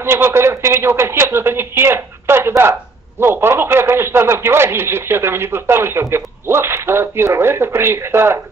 от него коллекция видеокассет, но это не все. Кстати, да, ну, порнуху я, конечно, на вдевателе все там не достану сейчас. Вот э, первое, это 3 икса.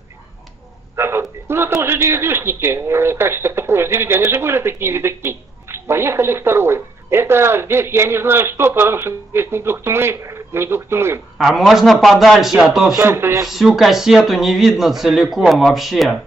Ну, это уже DVD-шники, э, качество такое, DVD, они же были такие видаки. Поехали второй. Это здесь я не знаю что, потому что здесь не дух тьмы, не дух тьмы. А можно подальше, а то Здесь всю, я- всю кассету не видно целиком вообще.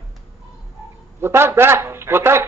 Вот так, да? Вот так?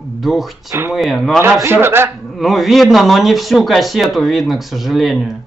Дух тьмы. Но она все видно, да? Ну, видно, но не всю кассету видно, к сожалению.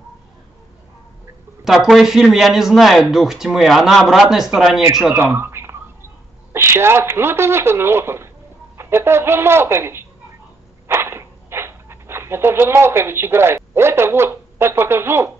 Такой фильм, я не знаю, Дух тьмы. А на обратной стороне что там? Сейчас. Ну, это вот он, вот он. Это Джон Малкович. Это Джон Малкович играет. Это вот, так покажу.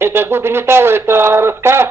Это годы металла, это рассказ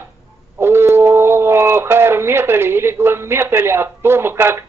о хайр метале или глэм метале, о том, как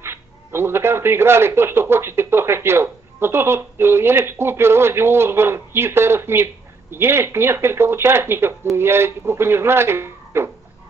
музыканты играли, кто что хочет и кто хотел. Но тут вот Элис Купер, Оззи Осборн, Кис Смит. Есть несколько участников, я эти группы не знаю.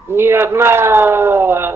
Ни одна,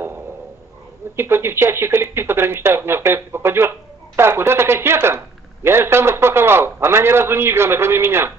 ну, типа девчачий коллектив, который мечтает, у меня в коллекцию попадет. Так, вот эта кассета, я ее сам распаковал. Она ни разу не играна, кроме меня.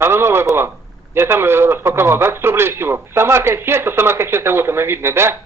Она новая была. Я сам ее распаковал, 20 рублей всего. Сама кассета, сама кассета, вот она видно, да?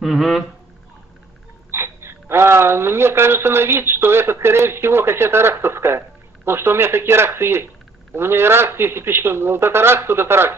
Угу. А, мне кажется на вид, что это, скорее всего, кассета раксовская. Потому что у меня такие раксы есть. У меня и ракс есть, и печка. Вот это ракс, вот это ракс.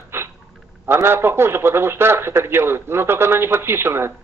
Она похожа, потому что раксы так делают. Но только она не подписанная.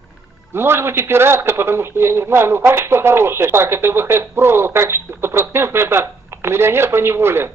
Может быть и пиратка, потому что я не знаю, ну качество хорошее. Так, это VHS Pro, качество стопроцентное, это миллионер по неволе.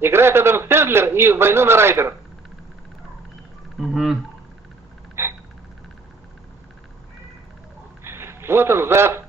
Играет Адам Сэндлер и Вайнона Райдер. Угу. Вот он зад.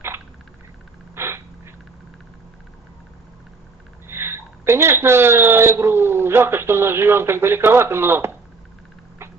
Конечно, я говорю, жалко, что мы живем так далековато, но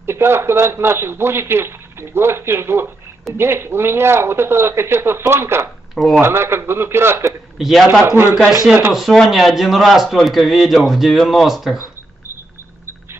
сейчас, когда наших будете, гости жду. Здесь у меня вот эта кассета Сонька, О, она как бы, ну, пиратка. я Ну, такую ну, кассету Sony один раз только видел в 90-х.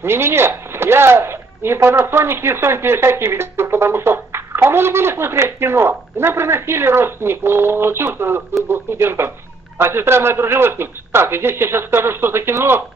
Не-не-не, я и Panasonic, и Sony всякие видел, потому что а мы любили смотреть кино. И нам приносили родственник, он учился, был студентом. А сестра моя дружила с ним. Так, здесь я сейчас скажу, что за кино.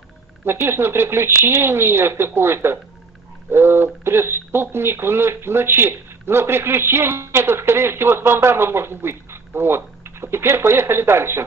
Написано приключение какое-то. Э, преступник в, но- в ночи. Но приключение это, скорее всего, с Ван Даммом может быть. Вот. Теперь поехали дальше.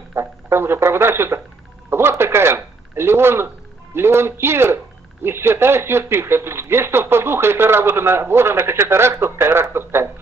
Там уже провода все это. Вот такая. Леон, Леон Кивер и Святая Святых. Это, по духа, это ра- вот она, вот она кассета раксовская, раксовская.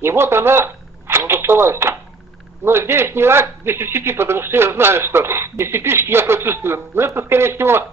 И вот она, ну, доставайся. Но здесь не рак, здесь SCP, потому что я знаю, что SCP-шки я почувствую. Но это, скорее всего,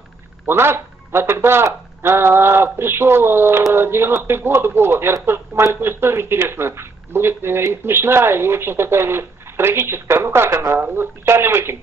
у нас, а тогда а, пришел э, 90-й год, голод. Я расскажу маленькую историю интересную. Будет э, и смешная, и очень такая трагическая. Ну как она? Ну, специальным этим.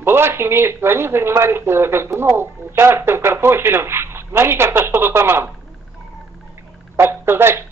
Была семейство, они занимались, э, как бы, ну, участком, картофелем. Но они как-то что-то там, а, так сказать,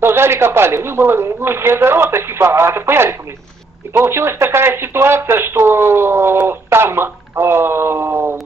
сажали, копали. У них было, ну, не огород, а типа, а паяли помните. И получилась такая ситуация, что там э,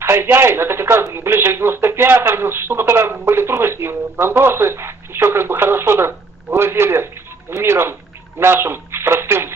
хозяин, это как раз ближе к 95-м, что мы тогда были трудности, нандосы, еще как бы хорошо да, владели миром нашим простым,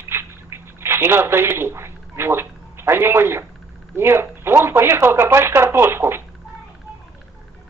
и нас доили, вот, а не мы. И он поехал копать картошку.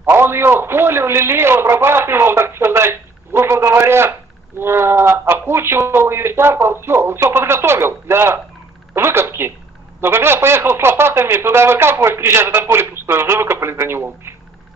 А он ее холил, лелеял, обрабатывал, так сказать, грубо говоря, э, окучивал ее, тяпал, все, он все подготовил для выкопки. Но когда поехал с лопатами туда выкапывать, приезжать, это поле пустое, уже выкопали за него.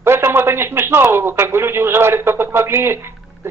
Поэтому это не смешно, как бы люди выживали как могли.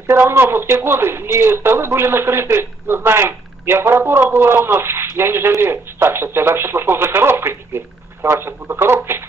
Все равно мы все годы, и столы были накрыты, мы знаем, и аппаратура была у нас, я не жалею. Так, сейчас я дальше пошел за коробкой теперь. Давай сейчас буду коробкой.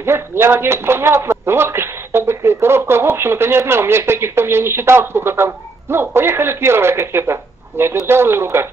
Здесь, я надеюсь, понятно. Ну Вот, как бы, коробка, в общем, это не одна. У меня их таких там, я не считал, сколько там. Ну, поехали первая кассета. Я держал ее в руках.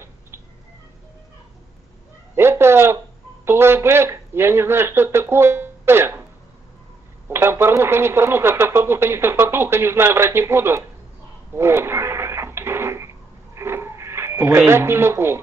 Это плейбэк, я не знаю, что это такое. Там порнуха, не порнуха, совпадуха, не совпадуха, не знаю, брать не буду. Вот. Сказать не могу.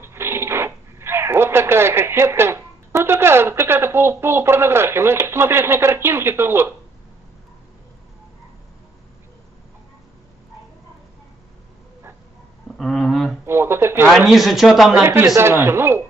Вот такая кассетка. Ну, такая, какая-то полу, полупорнография. Но если смотреть на картинки, то вот. Ага. Вот, это первое. А ниже что там Поехали написано? дальше. Ну,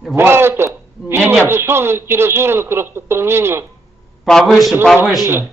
да, Вот. это. Не, не, разрешен тиражирован к распространению. повыше, Ну, повыше.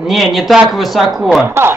Не, не так высоко. А,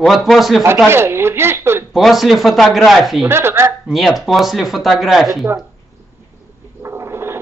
Вот после а фото... где? Вот здесь, что ли? После фотографий. Вот это, да? Нет, после фотографий. Это-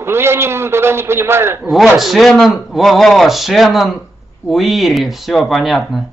Ну, я не, тогда не понимаю. Вот, Шеннон, во-во, Шеннон Уири, все понятно.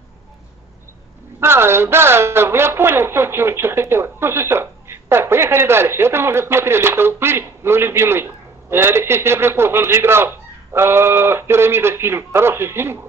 А, да, я понял, все, что, что хотел. Все, все, все. Так, поехали дальше. Это мы уже смотрели, это «Упырь», мой любимый. Э, Алексей Серебряков, он же играл э, в «Пирамида» фильм. Хороший фильм.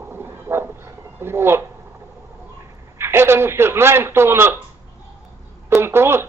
Вот. Это мы все знаем, кто у нас. Том Круз.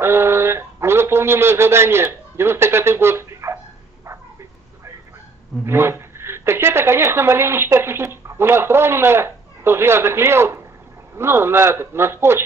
Э, невыполнимое задание. 95-й год. Мгм. Вот. Кассета, конечно, маленечко чуть-чуть у нас раненая, тоже я заклеил, ну, на, на скотч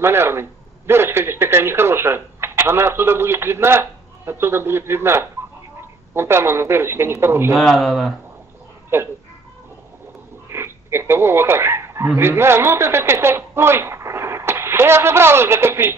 малярный. Дырочка здесь такая нехорошая. Она отсюда будет видна, отсюда будет видна. Вон там она, дырочка нехорошая. Да, да, да. Сейчас. Как-то во, вот так. Мгм. Видна. Ну, вот это косяк твой. Да я забрал их закопить.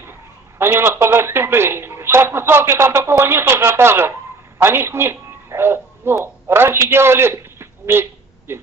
Они у нас подоступили. Сейчас на свалке там такого нет ажиотажа. Они с них, э, ну, раньше делали вместе.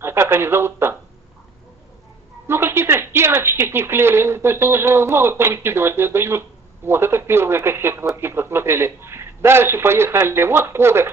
А как они зовут-то? Ну, какие-то стеночки с них клеили. То есть они же много кто выкидывать дают. Вот, это первые кассеты мы просмотрели. Дальше поехали. Вот кодекс.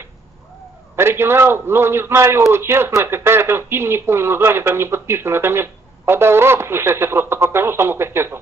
Оригинал, но не знаю, честно, какая там фильм, не помню, название там не подписано. Это мне подал Роб, сейчас я просто покажу саму кассету.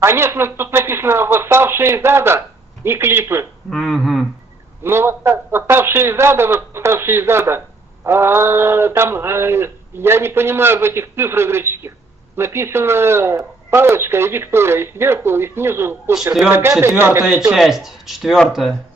А нет, ну, тут написано «Восставшие из ада» и клипы. Мгм. Но восста- «Восставшие из ада», «Восставшие из ада», а, там, э, я не понимаю в этих цифрах греческих, написано палочка и Виктория, и сверху, и снизу. Четвер- Четвертая часть. Четвертая.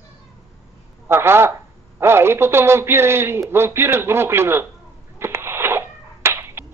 Ага. А, и потом вампиры, вампиры из Бруклина.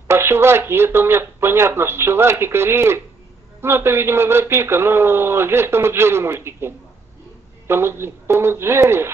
Пошиваки, это у меня понятно, Шиваки, кореец. Ну, это, видимо, европейка, но здесь Том и Джерри мультики. Том и, Том и Джерри.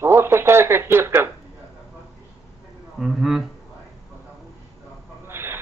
Вот такая кассетка. Мгм.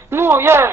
Ну, я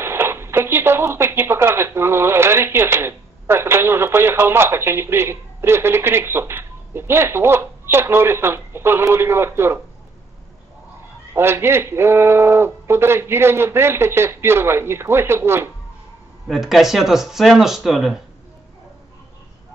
какие-то вот такие показывают, ну, раритетные. Так, это они уже поехал Махач, они при- приехали к Риксу. Здесь вот Чак Норрисон, тоже мой любимый актер. А здесь э, подразделение Дельта, часть первая, и сквозь огонь. Это кассета сцена, что ли?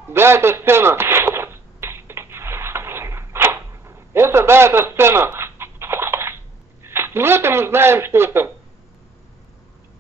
Да, это сцена. Это, да, это сцена. Ну, это мы знаем, что это.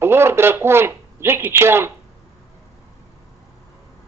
Лорд Дракон, Джеки Чан.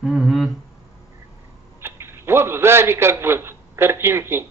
Угу. Вот сзади как бы картинки.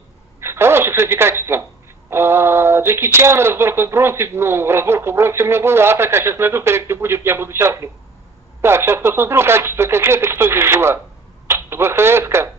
Хорошее, кстати, качество. А, Джеки Чан, разборка в бронзе, ну, разборка в бронзе у меня была, а так, а сейчас найду, коррекция будет, я буду счастлив. Так, сейчас посмотрю качество кассеты, кто здесь была. ВХС-ка.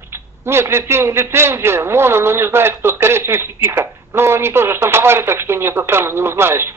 Нет, лице- лицензия, моно, но не знаю кто, скорее всего, Сипиха. Но они тоже штамповали, так что не это самое, не узнаешь.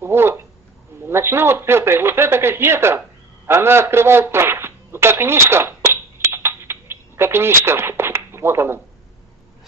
Вот. Начну вот с этой. Вот эта кассета, она открывается как книжка. Как книжка. Вот она.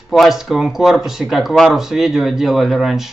В пластиковом корпусе, как Варус видео делали раньше.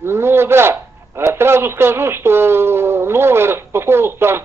Ну да, А сразу скажу, что новый распаковывал сам.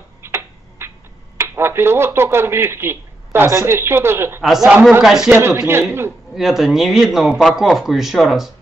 А перевод только английский. Так, А а, с- здесь что даже... А Да, саму кассету не, это, не видно упаковку еще раз.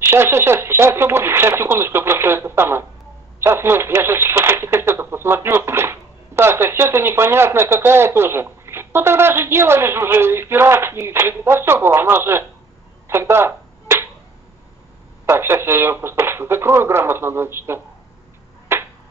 Сейчас, сейчас, сейчас, сейчас все будет. Сейчас, секундочку, просто это самое. Сейчас мы, я сейчас просто кассету посмотрю. Так, кассета непонятная какая тоже. Ну тогда же делали же уже и пиратские, и- да все было, у нас же тогда... Так, сейчас я ее просто закрою грамотно, значит.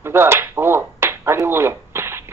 Да, вот, аллилуйя.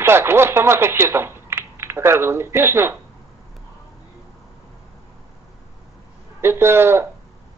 Так, вот сама кассета. Показываю неспешно. Это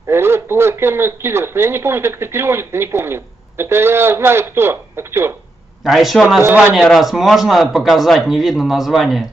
Black Killers. Но я не помню, как это переводится, не помню. Это я знаю, кто актер. А еще Это- название, раз можно показать, не видно название.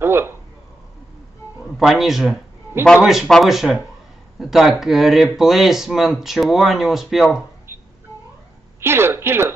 Вот. Пониже. Видно? Повыше, повыше. Так, э, replacement чего не успел? Киллер, Киллерс.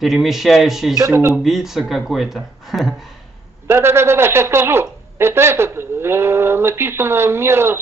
Перемещающийся Чё-то тут- убийца какой-то. Да-да-да-да, сейчас скажу. Это этот, э, написано мера...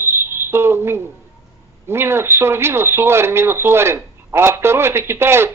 со- ми- Минус Сурвинус Суларин, Минус Суларин. А второй это китаец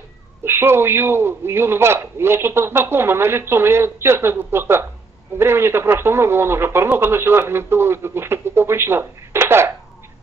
Шоу Ю, Юнват. Я что-то знакомо на лицо, но я честно говорю, просто времени-то прошло много, он уже порнуха началась, как обычно. Так,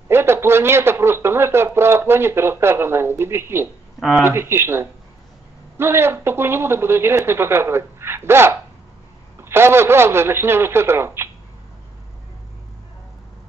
это планета просто, ну это про планеты рассказанная, BBC, А, BBC-шная. Ну, я такую не буду, буду интересный показывать. Да, самое главное, начнем с этого.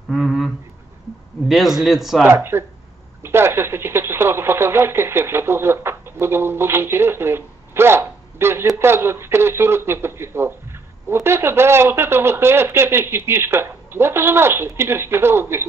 мгм. Без лица. Так, сейчас, да, сейчас, кстати, хочу сразу показать кассету, а то уже буду, буду интересно. Да, без лица, же, скорее всего, родственник подписывался. Вот это, да, вот это ВХС, это сипишка. Да это же наш сибирский завод здесь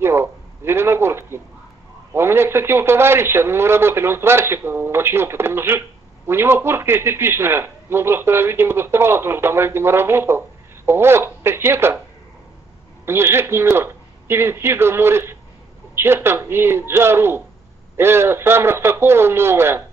делал, Зеленогорский. А у меня, кстати, у товарища, мы работали, он сварщик, очень опытный мужик, у него куртка сипишная, ну просто, видимо, доставала тоже, там, видимо, работал. Вот, кассета, ни жив, ни мертв. Стивен Сигал, Морис Честон и Джару. Э, сам распаковывал новое.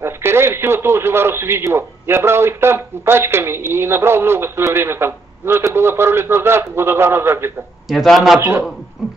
Э, Скорее всего, тоже Варус видео. Я брал их там пачками и набрал много в свое время там. Ну, это было пару лет назад, года два назад где-то. Это она Дальше.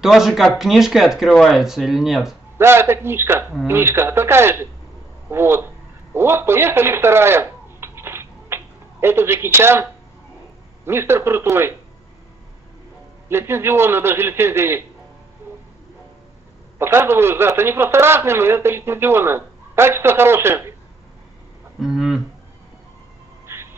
тоже как книжкой открывается или нет? Да, это книжка. Мгм. Книжка. Такая же. Вот. Вот, поехали вторая. Это Джеки Чан. Мистер Крутой. Лицензионная даже лицензия есть. Показываю зад. Они просто разные, но это лицензионная. Качество хорошее. Мгм.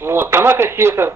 Вот, сама кассета.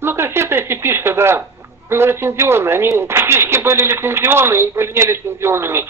Ну, кассета и cp да. Ну, лицензионные. Они, cp были лицензионные и были не лицензионными.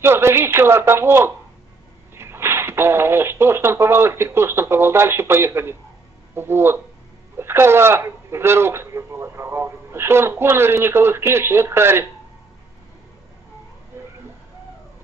Все зависело от того, э, что штамповалось и кто штамповал. Дальше поехали. Вот. Скала, Зерокс. Шон Коннери, Николас Кейдж, Эд Харрис.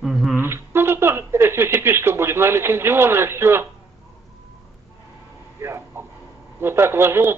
Мгм. Ну, тут тоже, скорее всего, cp будет. На лицензионное все. Вот так вожу.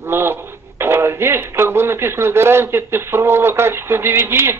Но а, здесь как бы написано гарантия цифрового качества DVD.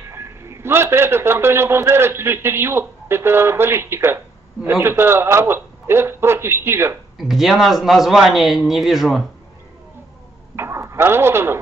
Ну, это этот Антонио Бандерас, Люсилью, это баллистика. Ну, Что-то, а вот, Экс против Стивер. где наз- название не вижу? А ну вот оно.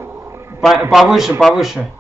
По- повыше, повыше.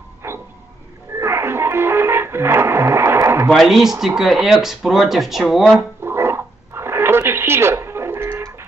Баллистика X против чего? Против Сивер.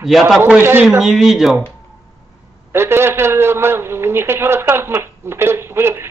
Я А такой получается- фильм не видел. Это я щас, э, не хочу рассказывать.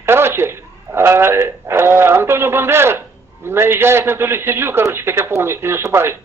Короче, э, э, Антонио Бандерас наезжает на Толю Силью, короче, как я помню, если не ошибаюсь.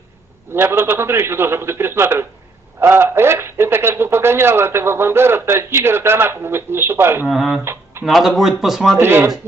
Я потом посмотрю еще тоже, буду пересматривать. А Экс, это как бы погоняло этого Бандераса, а Сивер это она, по-моему, если не ошибаюсь. Ага. Надо будет посмотреть.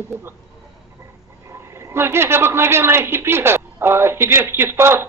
Буду. Ну, здесь обыкновенная сипиха, а сибирский спас,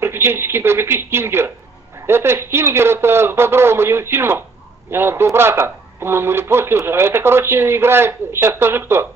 приключенческие боевики Стингер. Это Стингер, это с Бодровым один из фильмов э, до брата, по-моему, или после уже. А Это, короче, играет, сейчас скажу кто.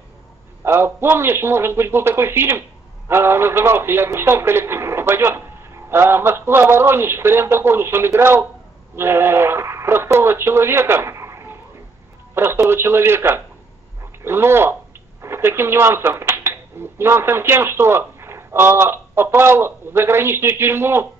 А, помнишь, может быть, был такой фильм, а, назывался, я мечтал в коллекцию попадет, а, Москва-Воронеж, Кориан Догониш, он играл э, простого человека, простого человека, но с таким нюансом, нюансом тем, что а, попал в заграничную тюрьму,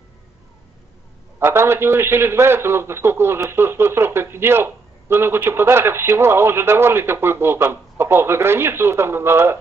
а там от него решили избавиться, ну, сколько он уже свой, срок отсидел, ну, на кучу подарков всего, а он же довольный такой был, там, попал за границу, там, на-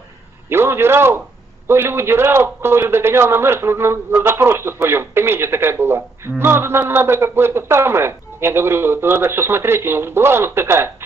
и он удирал, то ли удирал, то ли догонял на Мерс на, на, на запросе своем, комедия такая была. Мгм. Ну, надо, надо как бы это самое, я говорю, это надо все смотреть, была у нас такая.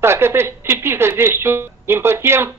Так, это Типиха здесь чу- импотент,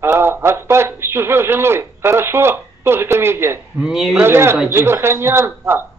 а, а спать с чужой женой хорошо, тоже комедия. Не видел таких. Джигарханян, а,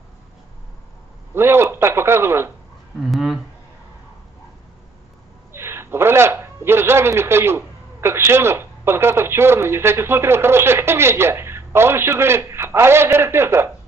ну я вот так показываю. Мгм. В ролях Державин Михаил, Кокшенов, Панкратов Черный. И, кстати, смотрел, хорошая комедия. А он еще говорит, а я, говорит, это,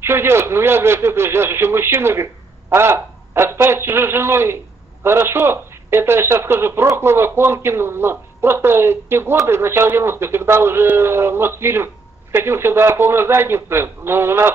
что делать? Ну, я, говорит, это, я же еще мужчина, говорит, а, а спать с чужой женой хорошо, это, я сейчас скажу, Проклова, Конкин, просто те годы, начало 90-х, когда уже Мосфильм скатился до полной задницы, ну, у нас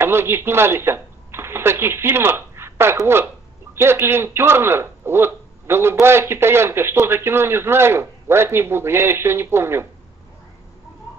многие снимались в таких фильмах. Так вот, Кэтлин Тернер, вот, голубая китаянка, что за кино, не знаю, врать не буду, я еще не помню.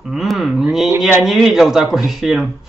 М, не- я не видел такой фильм.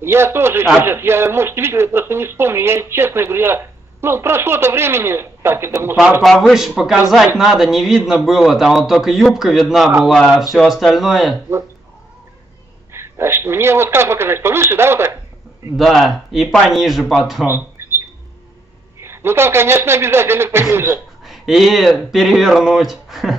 Я тоже А- сейчас, я, может, видел, я просто не вспомню. Я честно говорю, я Ну, прошло-то времени, так это может... По- Повыше показать надо, не видно было, там вот только юбка видна была, а все остальное, ш- Мне вот как показать, повыше, да, вот так? да, и пониже потом. Ну там, конечно, обязательно пониже. И перевернуть.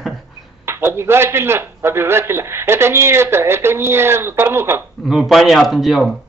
Обязательно, обязательно. Это не это, это не порнуха. Ну, понятное дело.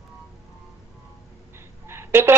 Это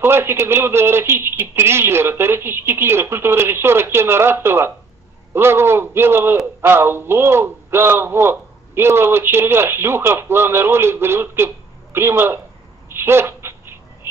классика Голливуда эротический триллер. Это эротический триллер культового режиссера Кена Рассела. Логово белого... А, логово белого червя шлюха в главной роли голливудской прима секс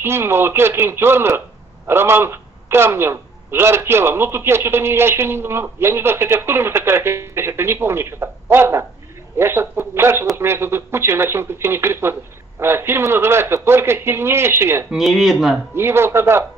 символ Кэтлин Тернер, роман с камнем, жар телом. Ну тут я что-то не, я еще не, ну, я не знаю, кстати, откуда у меня такая это не помню что-то. Ладно, я сейчас дальше, потому что у меня тут куча, иначе мы тут все не пересмотрим. А, Фильм называется «Только сильнейшие» Не видно. и волкодав.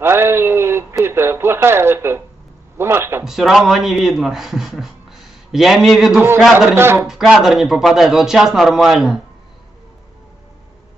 А э, это, плохая это, бумажка. Все равно не видно. Я имею в виду, в Ну, кадр, а не, в кадр не попадает. Вот сейчас нормально.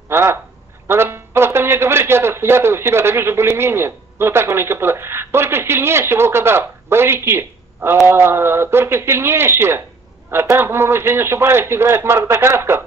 А, надо просто мне говорить, я-то, я-то себя-то вижу более-менее. Ну, так маленько подо- Только сильнейшие волкодав, боевики. А, только сильнейшие. А там, по-моему, если я не ошибаюсь, играет Марк Дакасков,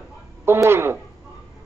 по-моему.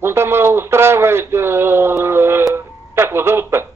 Он там э, устраивает, э, как его зовут-то?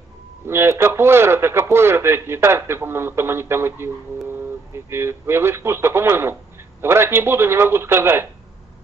Э, Капоэр это, капоэр это эти танцы, по-моему, там они там эти, э, эти боевые искусства, по-моему. Врать не буду, не могу сказать.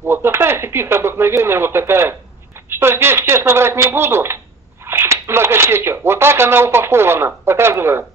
Вот, такая сипиха обыкновенная, вот такая. Что здесь, честно, врать не буду, на кассете. Вот так она упакована, показываю.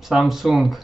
Samsung.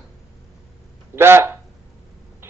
Да.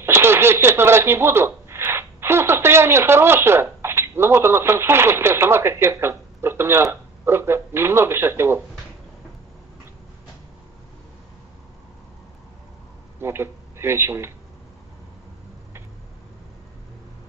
Что здесь, честно, врать не буду. Ну, состояние хорошее. Ну, вот она самсунговская, сама кассетка. Просто у меня просто немного сейчас я вот. Свечи.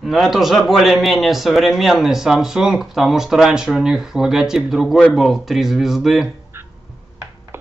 Но это уже более-менее современный Samsung, потому что раньше у них логотип другой был, три звезды.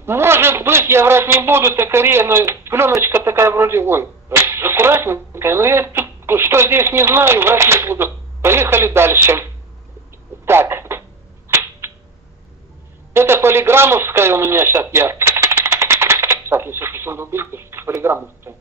Может быть, я врать не буду, это Корея, но пленочка такая вроде, ой, аккуратненькая, но я тут, что здесь не знаю, врать не буду. Поехали дальше. Так. Это полиграммовская у меня сейчас я. Так, я сейчас секунду полиграммовская.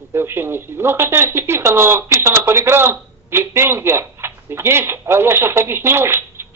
Это вообще не сильно. Ну, хотя и сипиха, но писано полиграмм, лицензия. Здесь, а я сейчас объясню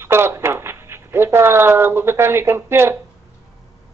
вкратце. Это музыкальный концерт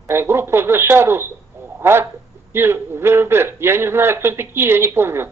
э, группа The Shadows от the. Я не знаю, кто такие, я не помню.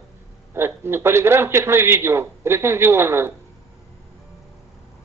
Э, Полиграмм техно-видео, рецензионное.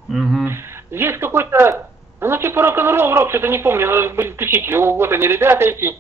Угу. Здесь какой-то, ну типа рок-н-ролл, рок, что-то не помню, надо были включители. О, Вот они, ребята эти.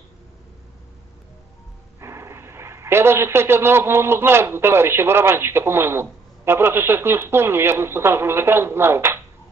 Я даже, кстати, одного, по-моему, знаю товарища, барабанщика, по-моему. Я просто сейчас не вспомню, я просто сам же музыкант знаю.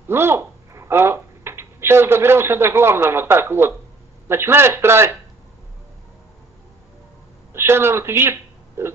Ну, а, сейчас доберемся до главного. Так, вот. Ночная страсть. Шеннон Твит,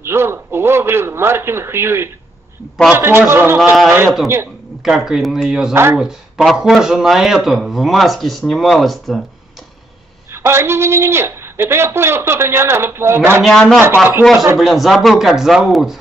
Джон Логлин, Мартин Хьюитт. Похоже порнуха, на а, эту, нет. как ее зовут. Похоже на эту, в маске снималась-то. А, не-не-не-не, это я понял, кто-то не она. Ну, Но да. не она, Кстати, похоже, блин, забыл как зовут.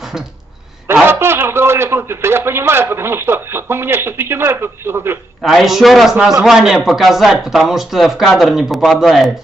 Да А- я тоже в голове крутится, я понимаю, потому что у меня сейчас и кино это все смотрю. А еще раз название показать, потому что в кадр не попадает.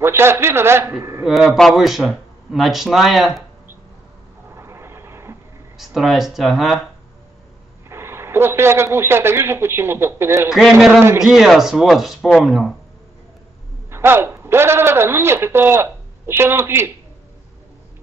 Вот сейчас видно, да? Э, повыше. Ночная страсть, ага. Просто я как бы у себя это вижу почему-то. Кэмерон Диас, вот, вспомнил. А, да-да-да-да, ну нет, это Шеннон Твит.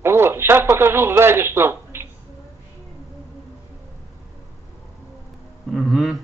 Вот, сейчас покажу сзади, что. Угу.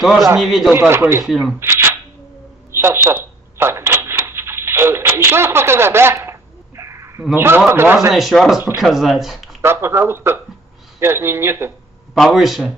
Тоже Да. не видел Видите? такой фильм. Сейчас, сейчас. Так. Э, Еще раз показать, да? Ну, показать? можно еще раз показать. Да, пожалуйста. Я же не, не это. Повыше.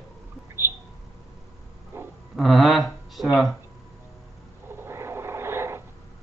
Ага, все.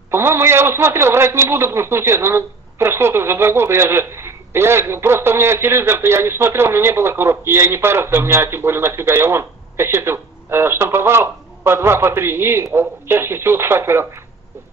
По-моему, я его смотрел, врать не буду, потому что, ну, честно, ну, прошло-то уже два года, я же... Я просто у меня телевизор-то я не смотрел, у меня не было коробки, я не парился, у меня тем более нафига, я вон кассеты э, штамповал по два, по три, и э, чаще всего с факером.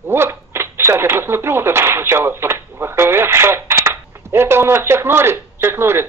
Вот, сейчас я посмотрю вот это сначала, с ВХС. Это у нас Чак Норрис, Чак Норрис,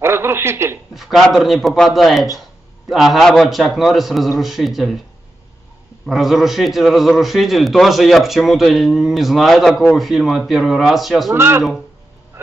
разрушитель. В кадр не попадает. Ага, вот Чак Норрис разрушитель. Разрушитель, разрушитель. Тоже я почему-то не знаю такого фильма. Первый раз сейчас У нас- увидел.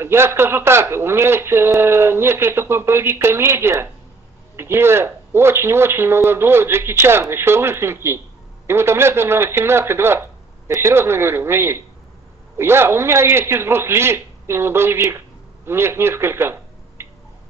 Я скажу так, у меня есть э, некий такой боевик-комедия, где очень-очень молодой Джеки Чан, еще лысенький. Ему там лет, наверное, 17-20. Я серьезно говорю, у меня есть. Я, у меня есть из Брус Ли э, боевик, нет, несколько.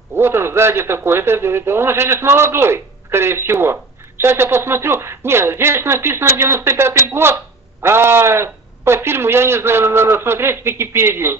Вот он сзади такой. Это, это- он уже здесь молодой, скорее всего. Сейчас я посмотрю. Нет, здесь написано 95 год, а по фильму я не знаю, надо смотреть в Википедии.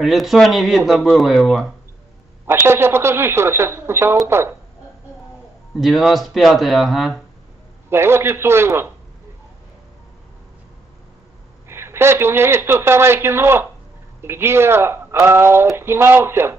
Лицо не видно было его. А сейчас я покажу еще раз. Сейчас сначала вот так. 95-й, ага. Да, и вот лицо его. Кстати, у меня есть то самое кино, где а, снимался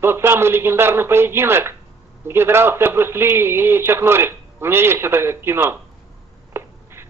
тот самый легендарный поединок, где дрался Брюс Ли и Чак Норрис. У меня есть это кино.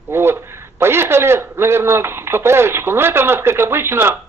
Вот. Поехали, наверное, по порядочку. Но это у нас, как обычно,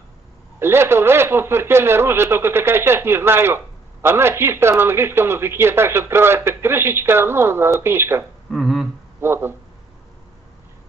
Lethal Weapon, смертельное оружие, только какая часть, не знаю. Она чисто на английском языке, также открывается крышечка, ну, э, книжка. Угу. Вот он.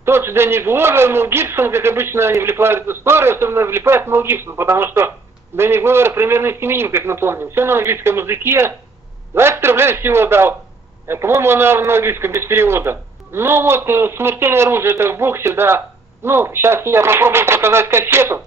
Тот же Дэнни Гловер, Мел Гибсон, как обычно, не влипает в историю, особенно влипает Мел Гибсон, потому что Дэнни Гловер примерно семенин, как мы. Все на английском языке. 20 рублей всего дал. Э, По-моему, она на английском, без перевода. Ну вот, э, смертельное оружие, это в боксе, да. Ну, сейчас я попробую показать кассету.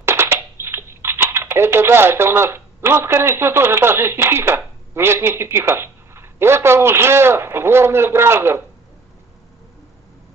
Это да, это у нас, ну, скорее всего, тоже та же Сипиха. Нет, не Сипиха. Это уже Warner Brothers.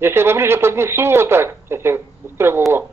Если я поближе поднесу вот так, сейчас я устроим его.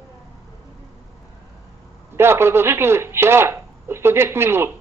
Да, продолжительность час, 110 минут.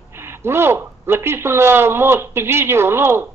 Ну, написано мост видео, ну,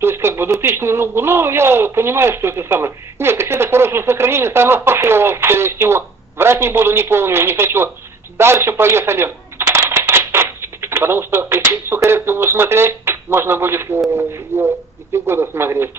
то есть как бы 2000, ну, ну, я понимаю, что это самое. Нет, кассета хорошего сохранения, самое спокойное, скорее всего. Врать не буду, не помню, не хочу. Дальше поехали. Потому что если всю будешь смотреть, можно будет э, ее и три года смотреть.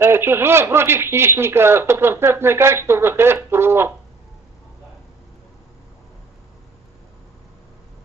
Э, Чужой против хищника. Стопроцентное качество ВХС Про.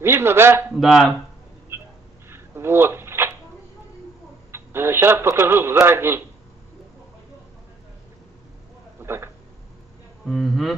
Видно, да? Да. Вот. Сейчас покажу сзади. Вот так. Угу.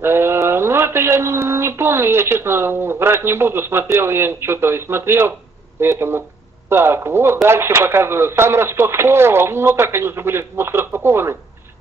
Э, ну, это я не, не помню, я честно врать не буду, смотрел я что-то и смотрел, поэтому. Так, вот дальше показываю. Сам распаковывал, ну так они уже были, может, распакованы.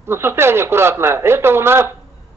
Но состояние аккуратно. Это у нас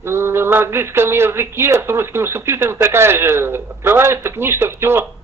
на английском языке с русским субтитром такая же. Открывается книжка, все.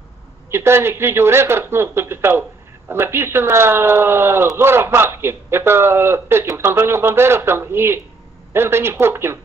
Титаник Видео Рекордс, ну, кто писал. Написано Зора в маске. Это с этим, с Антонио Бандерасом и Энтони Хопкинс.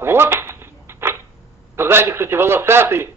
Вот. Сзади, кстати, волосатый.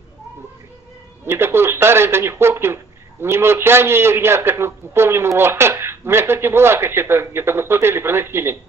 Не такой уж старый, это не Хопкинс. Не молчание ягнят, как мы помним его. У меня, кстати, была кассета, где-то мы смотрели, приносили.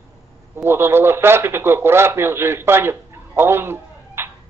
Вот, он волосатый, такой аккуратный, он же испанец. А он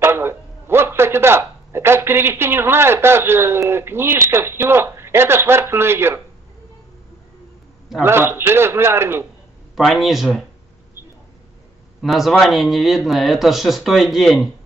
там... Вот, кстати, да. Как перевести, не знаю, та же книжка, все. Это Шварценеггер, А наш по- железный армии. пониже. Название не видно. Это шестой день.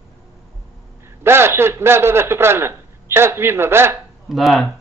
Да, шесть, да, да, да, все правильно. Сейчас видно, да? Да.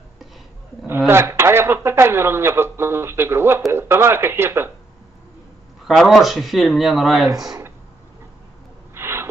Э, Так, а я просто камеру у меня, потому что игру. Вот, сама кассета. Хороший фильм, мне нравится.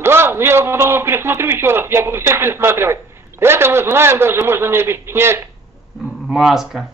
Да, ну я потом его пересмотрю еще раз, я буду все пересматривать. Это мы знаем, даже можно не объяснять. Маска.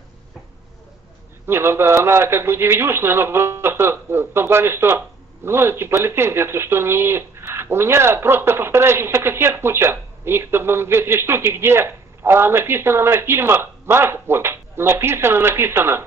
Не, ну да, она как бы DVD-шная, но просто в том плане, что, ну, типа лицензия, если что не... У меня просто повторяющихся кассет куча, их там две-три штуки, где а, написано на фильмах, мас... Ой, написано, написано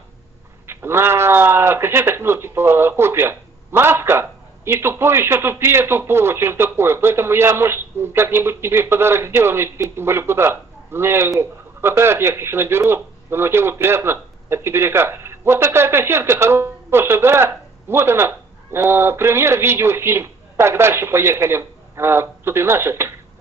на кассетах, ну, типа, копия, маска, и тупой еще тупее тупого, чем такое. Поэтому я, может, как-нибудь тебе в подарок сделаю, мне тем более куда. Мне хватает, я их еще наберу, думаю, тебе будет приятно от сибиряка. Вот такая кассетка хорошая, да? Вот она, э, премьер видеофильм. Так, дальше поехали. Э, тут и наши.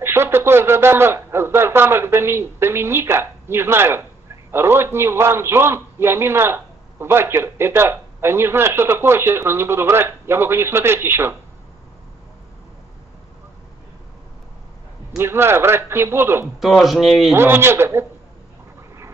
Что такое за, дама, за замок Доми- Доминика? Не знаю. Родни Ван Джон и Амина Вакер. Это, э, не знаю, что такое, честно, не буду врать. Я могу не смотреть еще. Не знаю, врать не буду. Тоже не Ну, видел. нет, это-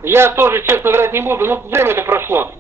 Я тоже, честно говорить, не буду, но время это прошло.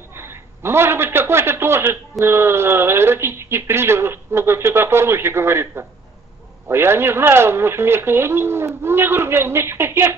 Может быть, какой-то тоже э, эротический триллер, ну, как что-то о порнухе говорится. А Я не знаю, может, мне, я не, не говорю, мне, мне кассет,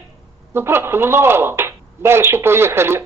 ну, просто, ну, навалом. Дальше поехали.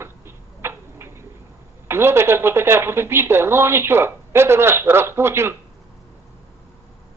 Ну, это как бы такая подубитая, но ничего. Это наш Распутин,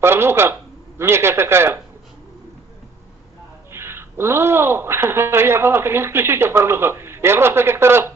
порнуха, некая такая. Ну, я просто не включу тебя порнуху. Я просто как-то раз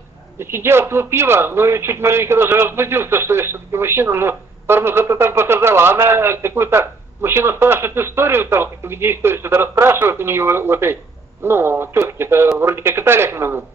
сидел, пил пиво, ну и чуть маленько даже возбудился, что я все-таки мужчина, но порнуха-то там показала. Она какую-то, мужчина спрашивает историю, там, где историю сюда расспрашивают у нее вот эти, ну, тетки, это вроде как Италия, по-моему.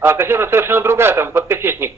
А кассета совершенно другая, там, подкассетник.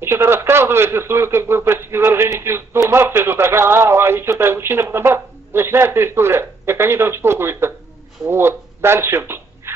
И что-то рассказывает, и свою, как бы, простите выражение, пизду мавцию тут, ага, а, а, и что-то мужчина потом бац, начинается история, как они там чпокаются. Вот, дальше.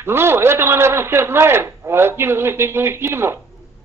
Ну, это мы, наверное, все знаем. Один из моих любимых фильмов,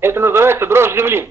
это называется «Дрожь земли».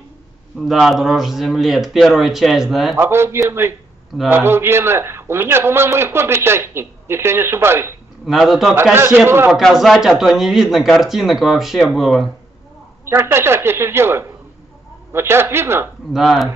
Да, дрожь земли. Это первая часть, да? Обалденный. Да. Обалденно. У меня, по-моему, их обе части, если я не ошибаюсь. Надо только Одна кассету была- показать, а то не видно картинок вообще было. Сейчас, сейчас, сейчас, я все сделаю. Вот сейчас видно? Да.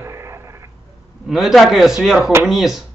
Ну и так ее сверху вниз.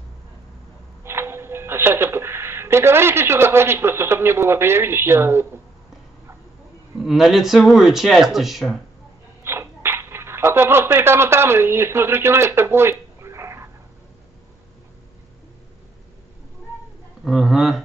Сейчас я... Ты говоришь еще как водить просто, чтобы не было, то я видишь, я... На лицевую часть еще. А то я просто и там, и там, и смотрю кино и с тобой. Ага.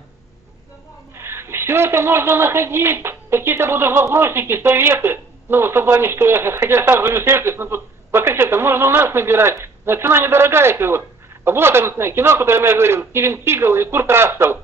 Все это можно находить. Какие-то будут вопросики, советы. Ну, в плане, что я, хотя сам говорю сервис, но тут по кассетам можно у нас набирать. Но Цена недорогая, это вот. Вот он, кино, о котором я говорил, Стивен Сигал и Курт Рассел.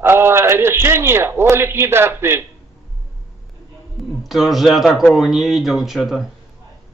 А, решение о ликвидации. Тоже я такого не видел что-то.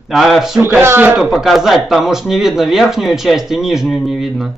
А всю Я- кассету показать, потому что не видно верхнюю часть и нижнюю не видно.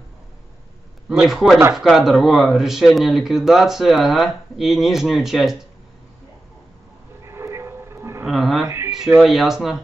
Не Вот входит так. в кадр. Во, решение ликвидации, ага. И нижнюю часть. Ага, все ясно.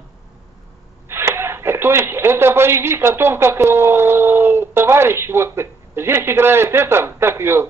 То есть это боевик о том, как э, товарищ, вот здесь играет это, как ее,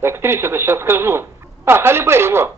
актриса, это сейчас скажу. А, Халли Берри, вот.